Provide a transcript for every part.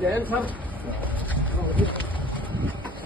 ਜੈਨ ਸਾਹਿਬ।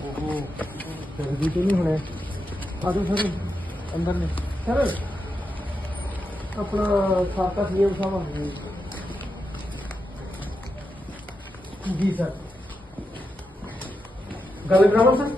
ਉਹ ਸਰਦੀ ਤੇ ਨਹੀਂ ਹੋਣੇ। ਆਜੋ ਸਰ, ਅੰਦਰ ਨੇ। ਸਰ, ਆਪਣਾ ਸਾਬਕਾ ਸੀਐਮ ਸਾਹਿਬ ਆ ਗਏ। ਜੀ, ਸਰ। ਗੱਲ ਕਰਾਵਾਂ ਸਰ।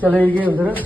ਚਲੇ ਗਏ ਅੰਦਰ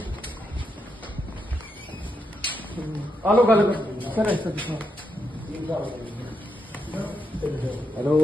ਆਲੋ ਗੱਲ। ਕਰ ਸਰ ਐਸਾ ਦਿਖਾ ਹੈਲੋ।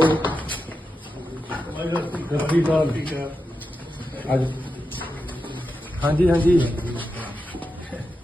ਸ਼੍ਰੀ ਅਕਾਲ ਅੱਜ ਹਾਂਜੀ ਹਾਂਜੀ।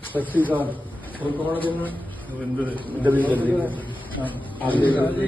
ਸਤਿ ਸ਼੍ਰੀ ਅਕਾਲ। ਹੋਰ ਕੌਣ ਹੈ ਰਵਿੰਦਰ। ਦਵਿੰਦਰ ਜੀ। ਆ ਗਏ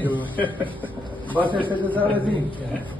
ਬਸ ਐਸੇ ਤੇ ਸਾਰੇ ਅਸੀਂ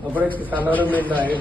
ਆਪਣੇ ਕਿਸਾਨਾਂ ਨੂੰ ਮਿਲਣ ਆਏ।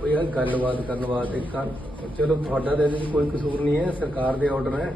ਉਹ ਯਾਰ ਗੱਲਬਾਤ ਕਰਨ ਵਾਸਤੇ ਕਰ ਚਲੋ ਤੁਹਾਡਾ ਤਾਂ ਇਹਦੇ 'ਚ ਕੋਈ ਕਸੂਰ ਨਹੀਂ ਹੈ ਸਰਕਾਰ ਦੇ ਆਰਡਰ ਹੈ।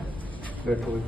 ਬੈਠੋ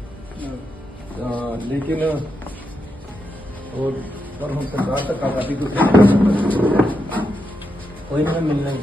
ਹਾਂ। ਲੇਕਿਨ ਉਹ ਪਰ ਹੁਣ ਸਰਕਾਰ ਧੱਕਾ ਕਰਦੀ ਤੁਸੀਂ ਕੋਈ ਨਾ ਮਿਲਣਾ ਹੀ।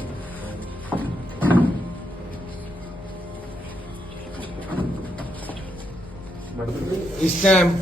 ਇਸ ਟਾਈਮ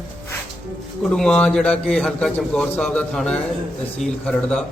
ਕੁੜੂਆ ਜਿਹੜਾ ਕਿ ਹਲਕਾ ਚਮਕੌਰ ਸਾਹਿਬ ਦਾ ਥਾਣਾ ਹੈ ਤਹਿਸੀਲ ਖਰੜ ਦਾ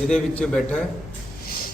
ਇਹਦੇ ਵਿੱਚ ਬੈਠਾ ਹੈ।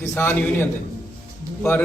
ਕਿਸਾਨ ਯੂਨੀਅਨ ਦੇ ਪਰ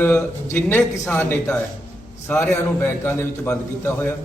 ਜਿੰਨੇ ਕਿਸਾਨ ਨੇਤਾ ਹੈ ਸਾਰਿਆਂ ਨੂੰ ਬੈਂਕਾਂ ਦੇ ਵਿੱਚ ਬੰਦ ਕੀਤਾ ਹੋਇਆ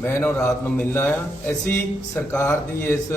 ਮੈਂ ਇਹਨਾਂ ਨੂੰ ਰਾਤ ਨੂੰ ਮਿਲਣਾ ਆ ਅਸੀਂ ਸਰਕਾਰ ਦੀ ਇਸ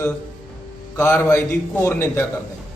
ਕਾਰਵਾਈ ਦੀ ਘੋਰ ਨਿੰਦਾ ਕਰਦੇ ਹਾਂ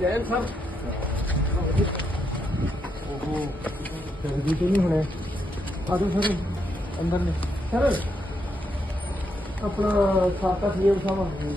ਜੈਨ ਸਾਹਿਬ ਉਹ ਸਰਦੀ ਤੇ ਨਹੀਂ ਹੋਣੇ ਆਜੋ ਸਰ ਅੰਦਰ ਨੇ ਸਰ ਆਪਣਾ ਸਾਬਕਾ ਸੀਐਮ ਸਾਹਿਬ ਆ ਗਏ।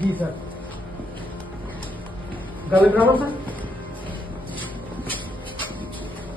ਜੀ ਸਰ। ਗੱਲ ਕਰਾਵਾਂ ਸਰ?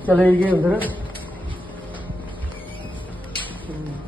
ਚਲੇ ਗਏ ਅੰਦਰ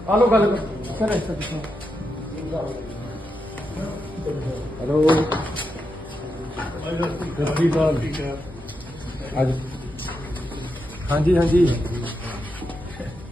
ਆਲੋ ਗੱਲ ਕਰ। ਸਰ ਐਸਾ ਦਿਖਾ ਹੈਲੋ। ਅੱਜ। ਹਾਂਜੀ ਹਾਂਜੀ।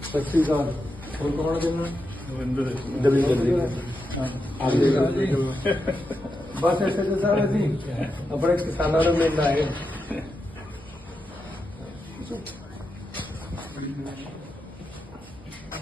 ਸਤਿ ਸ਼੍ਰੀ ਅਕਾਲ ਹੋਰ ਕੌਣ ਹੈ ਦਵਿੰਦਰ ਜੀ ਆ ਗਏ ਬਸ ਐਸੇ ਤੇ ਸਾਰੇ ਅਸੀਂ ਆਪਣੇ ਕਿਸਾਨਾਂ ਨੂੰ ਮਿਲਣ ਆਏ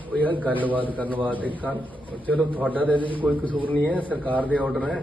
ਉਹ ਯਾਰ ਗੱਲਬਾਤ ਕਰਨ ਵਾਸਤੇ ਕਰ ਚਲੋ ਤੁਹਾਡਾ ਤਾਂ ਇਹਦੇ 'ਚ ਕੋਈ ਕਸੂਰ ਨਹੀਂ ਹੈ ਸਰਕਾਰ ਦੇ ਆਰਡਰ ਹੈ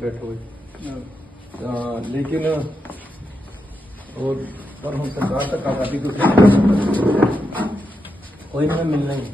ਬੈਠੋ ਹਾਂ ਲੇਕਿਨ ਉਹ ਪਰ ਹੁਣ ਸਰਕਾਰ ਧੱਕਾ ਕਰਦੀ ਤੁਸੀਂ ਕੋਈ ਨਾ ਮਿਲਣਾ ਹੀ।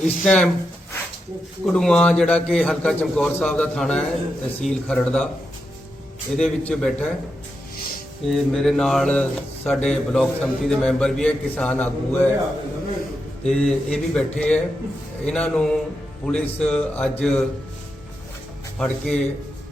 ਇਸ ਟਾਈਮ ਕੁੜੂਆ ਜਿਹੜਾ ਕਿ ਹਲਕਾ ਚਮਕੌਰ ਸਾਹਿਬ ਦਾ ਥਾਣਾ ਹੈ, ਤਹਿਸੀਲ ਖਰੜ ਦਾ, ਇਹਦੇ ਵਿੱਚ ਬੈਠਾ ਹੈ। ਇਹ ਮੇਰੇ ਨਾਲ ਸਾਡੇ ਬਲਾਕ ਸੰਮਤੀ ਦੇ ਮੈਂਬਰ ਵੀ ਹੈ, ਕਿਸਾਨ ਆਗੂ ਹੈ। ਤੇ ਇਹ ਵੀ ਬੈਠੇ ਹੈ। ਇਹਨਾਂ ਨੂੰ ਪੁਲਿਸ ਅੱਜ ਫੜ ਕੇ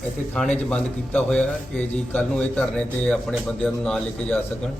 ਇੱਥੇ ਥਾਣੇ 'ਚ ਬੰਦ ਕੀਤਾ ਹੋਇਆ ਕਿ ਜੀ ਕੱਲ ਨੂੰ ਇਹ ਧਰਨੇ ਤੇ ਆਪਣੇ ਬੰਦਿਆਂ ਨੂੰ ਨਾਲ ਲੈ ਕੇ ਜਾ ਸਕਣ।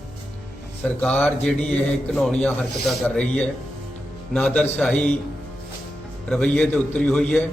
ਸਰਕਾਰ ਜਿਹੜੀ ਇਹ ਘਿਨਾਉਣੀਆਂ ਹਰਕਤਾਂ ਕਰ ਰਹੀ ਹੈ ਨਾਦਰਸ਼ਾਹੀ ਰਵੱਈਏ ਤੇ ਉਤਰੀ ਹੋਈ ਹੈ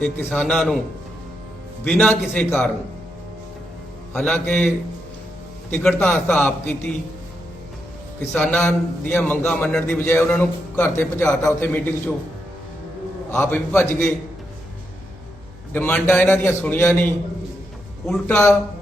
ਤੇ ਕਿਸਾਨਾਂ ਨੂੰ ਬਿਨਾਂ ਕਿਸੇ ਕਾਰਨ, ਹਾਲਾਂਕਿ ਟਿਕਟ ਤਾਂ ਆਸਤਾ ਆਪ ਕੀਤੀ, ਕਿਸਾਨਾਂ ਦੀਆਂ ਮੰਗਾਂ ਮੰਨਣ ਦੀ ਬਜਾਏ ਉਹਨਾਂ ਨੂੰ ਘਰ ਤੇ ਭਜਾਤਾ ਉੱਥੇ ਮੀਟਿੰਗ 'ਚੋਂ। ਆਪ ਵੀ ਭੱਜ ਗਏ। ਡਿਮਾਂਡਾਂ ਇਹਨਾਂ ਦੀਆਂ ਸੁਣੀਆਂ ਨਹੀਂ। ਉਲਟਾ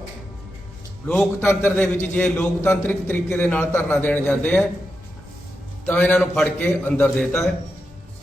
ਲੋਕਤੰਤਰ ਦੇ ਵਿੱਚ ਜੇ ਲੋਕਤੰਤਰਿਕ ਤਰੀਕੇ ਦੇ ਨਾਲ ਧਰਨਾ ਦੇਣ ਜਾਂਦੇ ਆ, ਤਾਂ ਇਹਨਾਂ ਨੂੰ ਫੜ ਕੇ ਅੰਦਰ ਦੇਤਾ ਹੈ।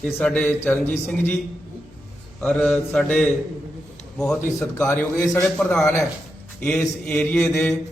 ਇਹ ਸਾਡੇ ਚਰਨਜੀਤ ਸਿੰਘ ਜੀ ਔਰ ਸਾਡੇ ਬਹੁਤ ਹੀ ਸਤਿਕਾਰਯੋਗ, ਇਹ ਸਾਡੇ ਪ੍ਰਧਾਨ ਹੈ। ਇਸ ਏਰੀਏ ਦੇ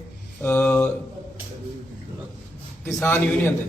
ਕਿਸਾਨ ਯੂਨੀਅਨ ਦੇ।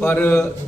ਪਰ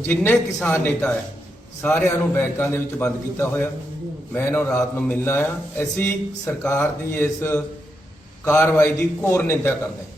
ਜਿੰਨੇ ਕਿਸਾਨ ਨੇਤਾ ਹੈ ਸਾਰਿਆਂ ਨੂੰ ਬੈਂਕਾਂ ਦੇ ਵਿੱਚ ਬੰਦ ਕੀਤਾ ਹੋਇਆ। ਮੈਂ ਇਹਨਾਂ ਨੂੰ ਰਾਤ ਨੂੰ ਮਿਲਣਾ ਆ ਅਸੀਂ ਸਰਕਾਰ ਦੀ ਇਸ ਕਾਰਵਾਈ ਦੀ ਘੋਰ ਨਿੰਦਾ ਕਰਦੇ ਹਾਂ।